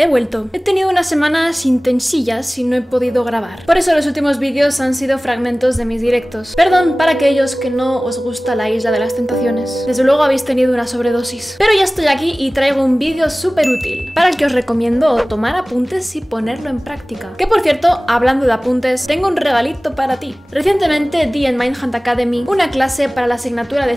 He vuelto. He tenido unas semanas intensillas y no he podido grabar. Por eso los últimos vídeos han sido fragmentos de mis directos. Perdón para aquellos que no os gusta la isla de las tentaciones. Desde luego habéis tenido una sobredosis. Pero ya estoy aquí y traigo un vídeo súper útil, para el que os recomiendo tomar apuntes y ponerlo en práctica. Que por cierto, hablando de apuntes, tengo un regalito para ti. Recientemente di en Mindhunt Academy una clase para la asignatura de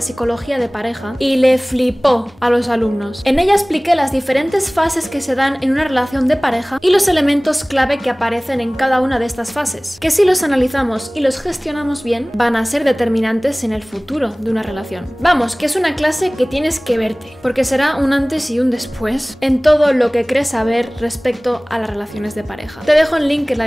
psicología de pareja y le flipó a los alumnos. En ella expliqué las diferentes fases que se dan en una relación de pareja y los elementos clave que aparecen en cada una de estas fases, que si los analizamos y los gestionamos bien, van a ser determinantes en el futuro de una relación. Vamos, que es una clase que tienes que verte, porque será un antes y un después en todo lo que crees saber respecto a las relaciones de pareja. Te dejo el link en la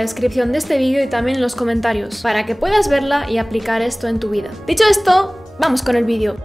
descripción de este vídeo y también en los comentarios, para que puedas verla y aplicar esto en tu vida. Dicho esto, vamos con el vídeo.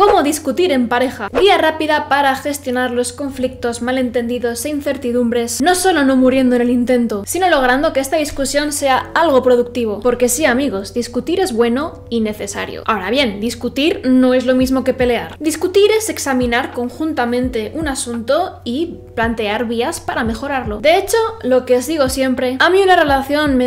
Cómo discutir en pareja. Guía rápida para gestionar los conflictos, malentendidos e incertidumbres, no solo no muriendo en el intento, sino logrando que esta discusión sea algo productivo. Porque sí, amigos, discutir es bueno y necesario. Ahora bien, discutir no es lo mismo que pelear. Discutir es examinar conjuntamente un asunto y plantear vías para mejorarlo. De hecho, lo que os digo siempre, a mí una relación me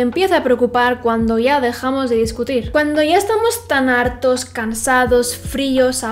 empieza a preocupar cuando ya dejamos de discutir. Cuando ya estamos tan hartos, cansados, fríos,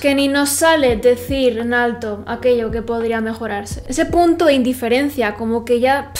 que ni nos sale decir en alto aquello que podría mejorarse. Ese punto de indiferencia, como que ya...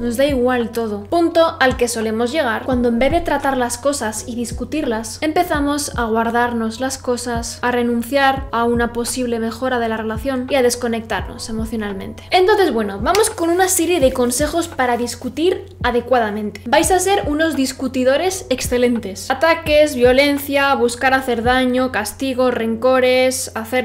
Nos da igual todo. Punto al que solemos llegar cuando en vez de tratar las cosas y discutirlas, empezamos a guardarnos las cosas, a renunciar a una posible mejora de la relación y a desconectarnos emocionalmente. Entonces, bueno, vamos con una serie de consejos para discutir adecuadamente. Vais a ser unos discutidores excelentes. Ataques, violencia, buscar hacer daño, castigo, rencores, hacer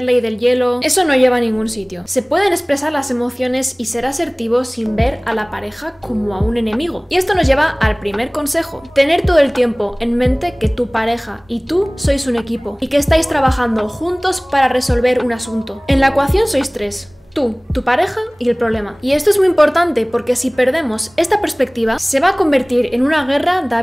ley del hielo. Eso no lleva a ningún sitio. Se pueden expresar las emociones y ser asertivos sin ver a la pareja como a un enemigo. Y esto nos lleva al primer consejo. Tener todo el tiempo en mente que tu pareja y tú sois un equipo y que estáis trabajando juntos para resolver un asunto. En la ecuación sois tres. Tú, tu pareja y el problema. Y esto es muy importante porque si perdemos esta perspectiva, se va a convertir en una guerra de a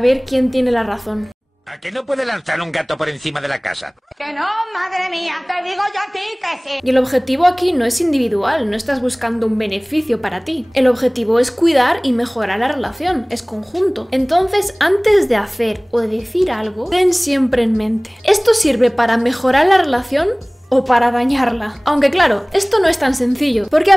ver quién tiene la razón. ¿A que no puede lanzar un gato por encima de la casa? Que no, madre mía, te digo yo a ti que sí. Y el objetivo aquí no es individual, no estás buscando un beneficio para ti. El objetivo es cuidar y mejorar la relación, es conjunto. Entonces, antes de hacer o de decir algo, ten siempre en mente. Esto sirve para mejorar la relación o para dañarla. Aunque claro, esto no es tan sencillo, porque a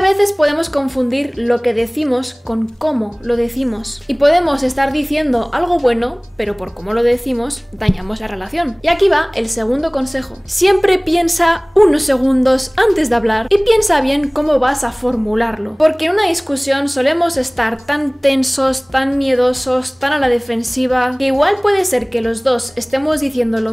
veces podemos confundir lo que decimos con cómo lo decimos. Y podemos estar diciendo algo bueno, pero por cómo lo decimos, dañamos la relación. Y aquí va el segundo consejo. Siempre piensa unos segundos antes de hablar y piensa bien cómo vas a formularlo. Porque en una discusión solemos estar tan tensos, tan miedosos, tan a la defensiva, que igual puede ser que los dos estemos diciendo lo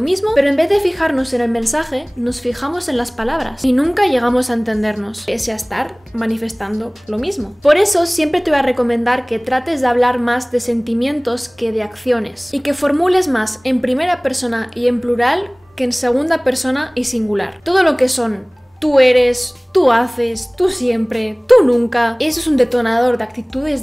mismo, pero en vez de fijarnos en el mensaje, nos fijamos en las palabras y nunca llegamos a entendernos, pese a estar manifestando lo mismo. Por eso siempre te voy a recomendar que trates de hablar más de sentimientos que de acciones y que formules más en primera persona y en plural que en segunda persona y singular. Todo lo que son tú eres, tú haces, tú siempre, tú nunca. Eso es un detonador de actitudes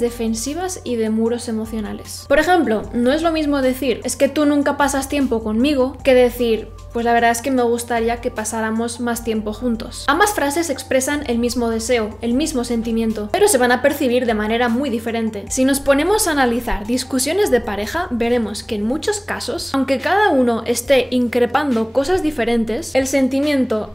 defensivas y de muros emocionales. Por ejemplo, no es lo mismo decir es que tú nunca pasas tiempo conmigo que decir pues la verdad es que me gustaría que pasáramos más tiempo juntos. Ambas frases expresan el mismo deseo, el mismo sentimiento, pero se van a percibir de manera muy diferente. Si nos ponemos a analizar discusiones de pareja, veremos que en muchos casos, aunque cada uno esté increpando cosas diferentes, el sentimiento,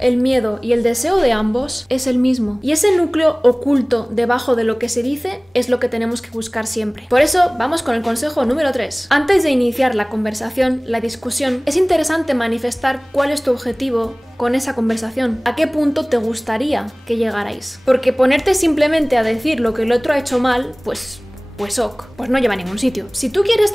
el miedo y el deseo de ambos es el mismo. Y ese núcleo oculto debajo de lo que se dice es lo que tenemos que buscar siempre. Por eso vamos con el consejo número 3. Antes de iniciar la conversación, la discusión, es interesante manifestar cuál es tu objetivo con esa conversación, a qué punto te gustaría que llegarais. Porque ponerte simplemente a decir lo que el otro ha hecho mal, pues pues ok, pues no lleva a ningún sitio. Si tú quieres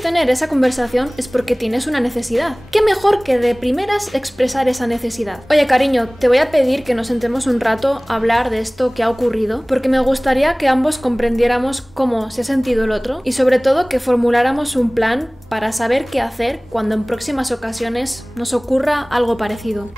tener esa conversación es porque tienes una necesidad. ¿Qué mejor que de primeras expresar esa necesidad? Oye cariño, te voy a pedir que nos sentemos un rato a hablar de esto que ha ocurrido, porque me gustaría que ambos comprendiéramos cómo se ha sentido el otro y sobre todo que formuláramos un plan para saber qué hacer cuando en próximas ocasiones nos ocurra algo parecido.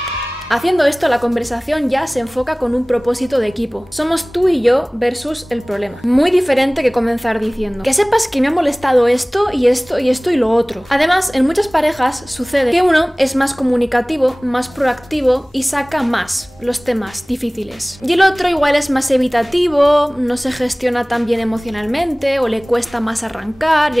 Haciendo esto, la conversación ya se enfoca con un propósito de equipo. Somos tú y yo versus el problema. Muy diferente que comenzar diciendo que sepas que me ha molestado esto y esto y esto y lo otro. Además, en muchas parejas sucede que uno es más comunicativo, más proactivo y saca más los temas difíciles. Y el otro igual es más evitativo, no se gestiona tan bien emocionalmente o le cuesta más arrancar y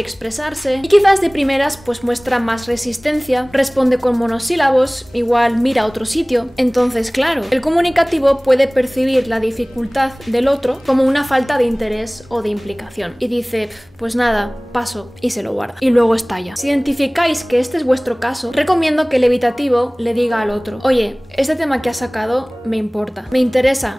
expresarse. Y quizás de primeras pues muestra más resistencia, responde con monosílabos, igual mira a otro sitio. Entonces, claro, el comunicativo puede percibir la dificultad del otro como una falta de interés o de implicación. Y dice, pues nada, paso y se lo guarda. Y luego estalla. Si identificáis que este es vuestro caso, recomiendo que el evitativo le diga al otro, oye, este tema que has sacado me importa, me interesa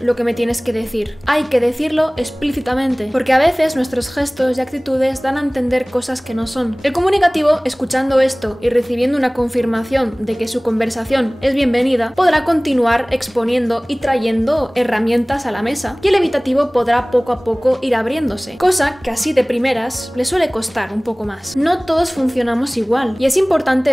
lo que me tienes que decir. Hay que decirlo explícitamente, porque a veces nuestros gestos y actitudes dan a entender cosas que no son. El comunicativo, escuchando esto y recibiendo una confirmación de que su conversación es bienvenida, podrá continuar exponiendo y trayendo herramientas a la mesa, y el evitativo podrá poco a poco ir abriéndose, cosa que así de primeras le suele costar un poco más. No todos funcionamos igual, y es importante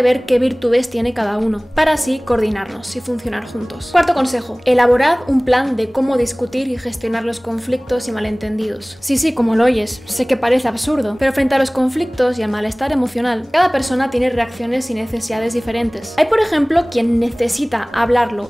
ver qué virtudes tiene cada uno, para así coordinarnos y funcionar juntos. Cuarto consejo, elaborad un plan de cómo discutir y gestionar los conflictos y malentendidos. Sí, sí, como lo oyes, sé que parece absurdo, pero frente a los conflictos y al malestar emocional, cada persona tiene reacciones y necesidades diferentes. Hay, por ejemplo, quien necesita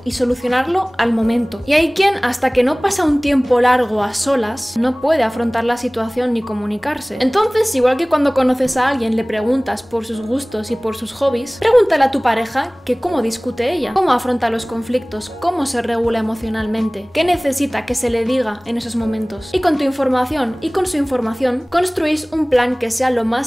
y solucionarlo al momento, y hay quien, hasta que no pasa un tiempo largo a solas, no puede afrontar la situación ni comunicarse. Entonces, igual que cuando conoces a alguien le preguntas por sus gustos y por sus hobbies, pregúntale a tu pareja que cómo discute ella, cómo afronta los conflictos, cómo se regula emocionalmente, qué necesita que se le diga en esos momentos. Y con tu información y con su información, construís un plan que sea lo más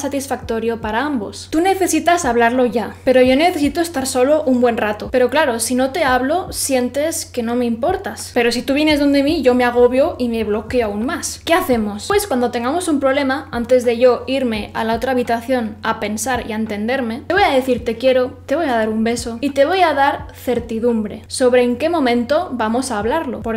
satisfactorio para ambos. Tú necesitas hablarlo ya, pero yo necesito estar solo un buen rato. Pero claro, si no te hablo, sientes que no me importas. Pero si tú vienes donde mí, yo me agobio y me bloqueo aún más. ¿Qué hacemos? Pues cuando tengamos un problema, antes de yo irme a la otra habitación a pensar y a entenderme, te voy a decir te quiero, te voy a dar un beso y te voy a dar certidumbre sobre en qué momento vamos a hablarlo. Por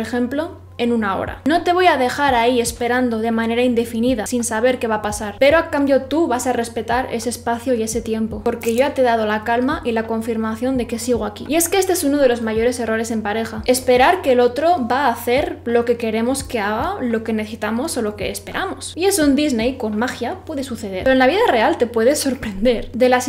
ejemplo, en una hora. No te voy a dejar ahí esperando de manera indefinida, sin saber qué va a pasar, pero a cambio tú vas a respetar ese espacio y ese tiempo, porque yo ya te he dado la calma y la confirmación de que sigo aquí. Y es que este es uno de los mayores errores en pareja, esperar que el otro va a hacer lo que queremos que haga, lo que necesitamos o lo que esperamos. Y eso en Disney, con magia, puede suceder. Pero en la vida real te puedes sorprender de las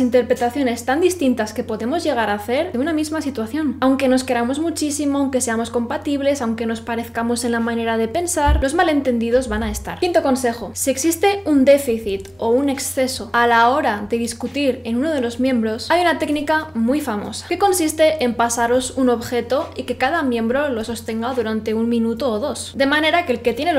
interpretaciones tan distintas que podemos llegar a hacer de una misma situación. Aunque nos queramos muchísimo, aunque seamos compatibles, aunque nos parezcamos en la manera de pensar, los malentendidos van a estar. Quinto consejo, si existe un déficit o un exceso a la hora de discutir en uno de los miembros, hay una técnica muy famosa que consiste en pasaros un objeto y que cada miembro lo sostenga durante un minuto o dos. De manera que el que tiene el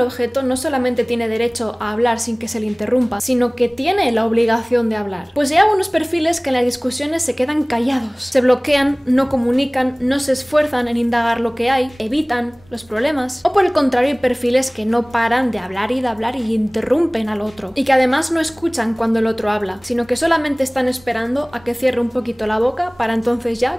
objeto no solamente tiene derecho a hablar sin que se le interrumpa, sino que tiene la obligación de hablar. Pues hay algunos perfiles que en las discusiones se quedan callados, se bloquean, no comunican, no se esfuerzan en indagar lo que hay, evitan los problemas por el contrario hay perfiles que no paran de hablar y de hablar y interrumpen al otro. Y que además no escuchan cuando el otro habla, sino que solamente están esperando a que cierre un poquito la boca para entonces ya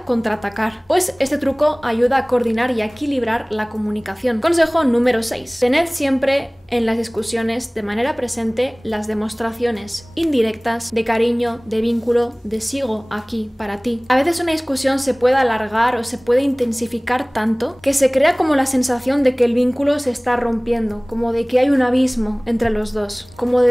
contraatacar. Pues este truco ayuda a coordinar y a equilibrar la comunicación. Consejo número 6. Tened siempre en las discusiones de manera presente las demostraciones indirectas de cariño, de vínculo, de sigo aquí para ti. A veces una discusión se puede alargar o se puede intensificar tanto que se crea como la sensación de que el vínculo se está rompiendo, como de que hay un abismo entre los dos, como de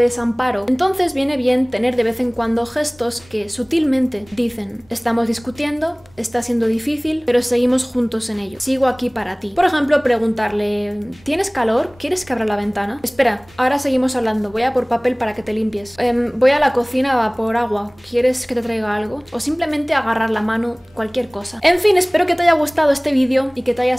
desamparo. Entonces viene bien tener de vez en cuando gestos que sutilmente dicen, estamos discutiendo, está siendo difícil, pero seguimos juntos en ello. Sigo aquí para ti. Por ejemplo, preguntarle, ¿tienes calor? ¿Quieres que abra la ventana? Espera, ahora seguimos hablando. Voy a por papel para que te limpies. Em, voy a la cocina a por agua. ¿Quieres que te traiga algo? O simplemente agarrar la mano, cualquier cosa. En fin, espero que te haya gustado este vídeo y que te haya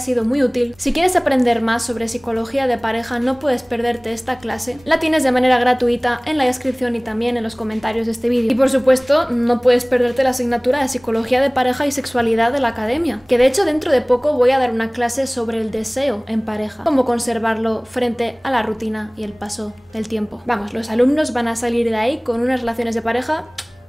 sido muy útil. Si quieres aprender sobre psicología de pareja, no puedes perderte esta clase. La tienes de manera gratuita en la descripción y también en los comentarios de este vídeo. Y por supuesto, no puedes perderte la asignatura de psicología de pareja y sexualidad de la academia. Que de hecho dentro de poco voy a dar una clase sobre el deseo en pareja. Cómo conservarlo frente a la rutina y el paso del tiempo. Vamos, los alumnos van a salir de ahí con unas relaciones de pareja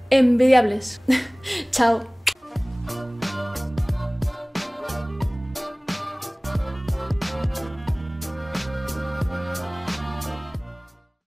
envidiables. Chao.